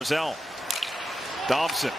Barzal. Dobson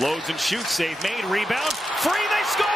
loads and shoots. Save made. Rebound. Free. They score!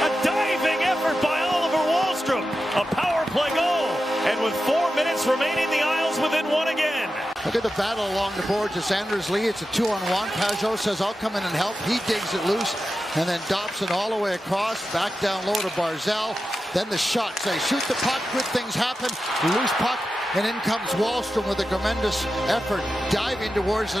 A diving effort by Oliver Wahlstrom. A power play goal. And with four minutes remaining, the Isles within one again. Look at the battle along the board to Sanders Lee. It's a two on one. Pageau says, I'll come in and help. He digs it loose. And then Dobson all the way across. Back down low to Barzal. Then the shot. They shoot the puck. Good things happen. Loose puck. And in comes Wahlstrom with a tremendous effort. Diving towards the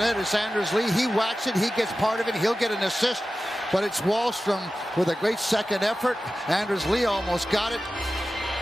net is Sanders Lee. He whacks it. He gets part of it. He'll get an assist. But it's Wahlstrom with a great second effort. Anders Lee almost got it.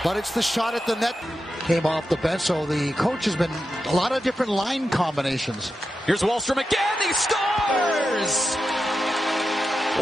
But it's the shot at the net. Came off the bench, so the coach has been a lot of different line combinations. Here's Wahlstrom again. He scores!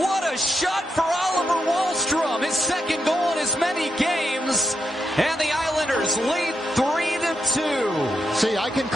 What a shot for Oliver Wahlstrom.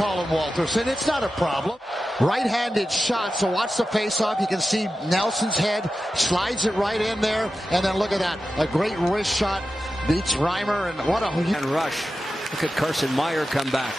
Call him Walterson. It's not a problem. Right-handed shot, so watch the face-off. You can see Nelson's head, slides it right in there, and then look at that. A great wrist shot, beats Reimer, and what a... And rush. Look at Carson Meyer come back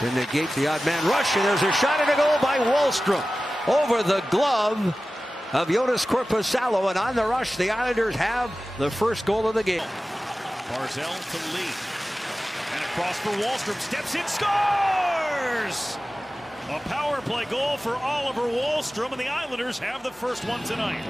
to negate the odd man rush, and there's a shot and a goal by Wahlstrom over the glove of Joonas Korpisalo, and on the rush, the Islanders have the first goal of the game. Barzal to Lee. And across for Wahlstrom. Steps in, scores! A power play goal for Oliver Wahlstrom, and the Islanders have the first one tonight.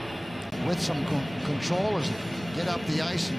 With some co control as get up the ice and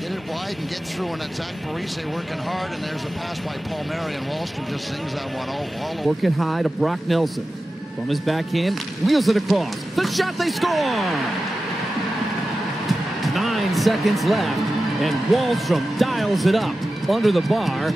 get it wide and get through. And Zach Parise working hard, and there's a pass by Palmieri, and Wahlstrom just sings that one all, all over. Working high to Brock Nelson. From his backhand, wheels it across. The shot, they score! Nine seconds left, and Wahlstrom dials it up under the bar.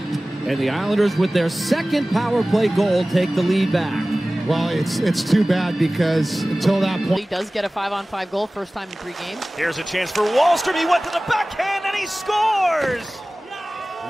And the Islanders, with their second power play goal, take the lead back. Well, it's it's too bad because until that point. He does get a five-on-five goal, first time in three games. Here's a chance for Wahlstrom. He went to the backhand and he scores!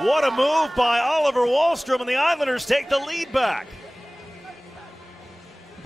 What a move by Oliver Wahlstrom, and the Islanders take the lead back.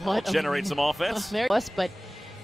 What generate some offense. But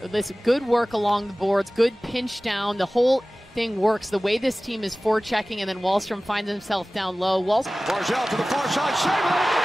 this good work along the boards, good pinch down. The whole thing works. The way this team is forechecking, and then Wahlstrom finds himself down low. Wahlstrom. Barzal to the far side. Shaver.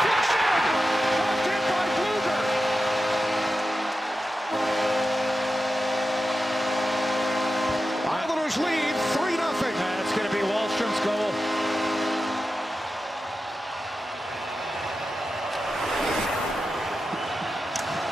Islanders lead 3 0. That's going to be Wahlstrom's goal.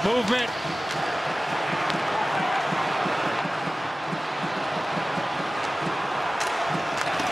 Movement.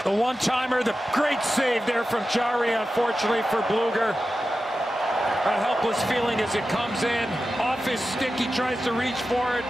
The one-timer, the great save there from Jarry, unfortunately for Blueger. A helpless feeling as it comes in. Off his stick, he tries to reach for it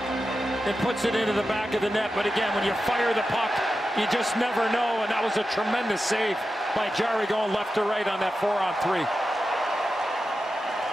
and puts it into the back of the net. But again, when you fire the puck, you just never know. And that was a tremendous save by Jarry going left to right on that four-on-three.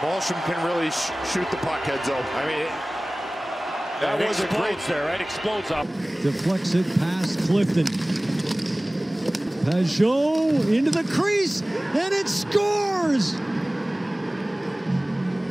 Wahlstrom can really sh shoot the puck, heads Edzo. I mean, it, that it was a explodes great there, right? Explodes up. Deflects it past Clifton. Pageau into the crease, and it scores!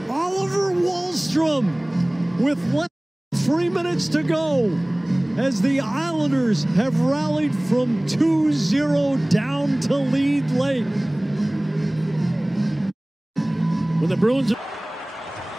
Oliver Wahlstrom with less than three minutes to go as the Islanders have rallied from 2-0 down to lead late. When the Bruins...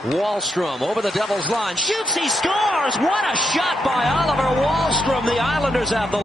Wahlstrom over the Devils line, shoots, he scores! What a shot by Oliver Wahlstrom! The Islanders have the